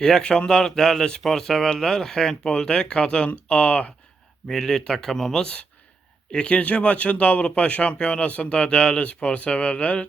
İyi akşamlar değerli spor severler. Handbol'de kadın A milli takımımız ikinci maçında Avrupa Şampiyonası'nda değerli spor severler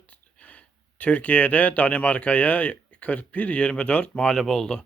Türkiye'de Danimarka'ya 41-24 mağlup oldu.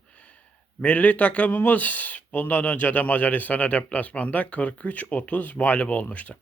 Milli takımımız bundan önce de Macaristan'a deplasmanda 43-30 mağlup olmuştu.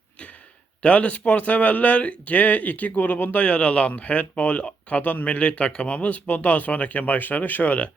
Değerli spor severler G2 grubunda yer alan handball kadın milli takımımız bundan sonraki maçları şöyle.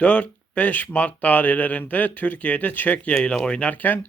4-5 Mart tarihlerinde Türkiye'de Çekya ile oynarken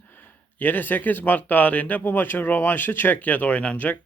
7-8 Mart tarihinde bu maçın rövanşı Çekya'da oynanacak.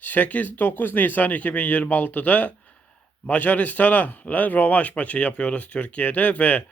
8-9 Nisan 2026'da Macaristan'a rövanş maçı yapıyoruz Türkiye'de ve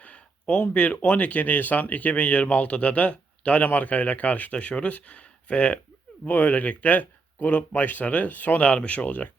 11-12 Nisan 2026'da da Danimarka ile karşılaşıyoruz ve böylelikle grup maçları sona ermiş olacak.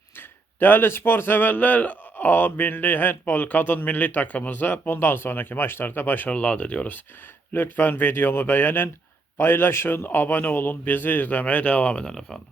Değerli spor severler, A milli handbol kadın milli takımımıza bundan sonraki maçlarda başarılar diliyoruz. Lütfen videomu beğenin, paylaşın, abone olun, bizi izlemeye devam edin efendim.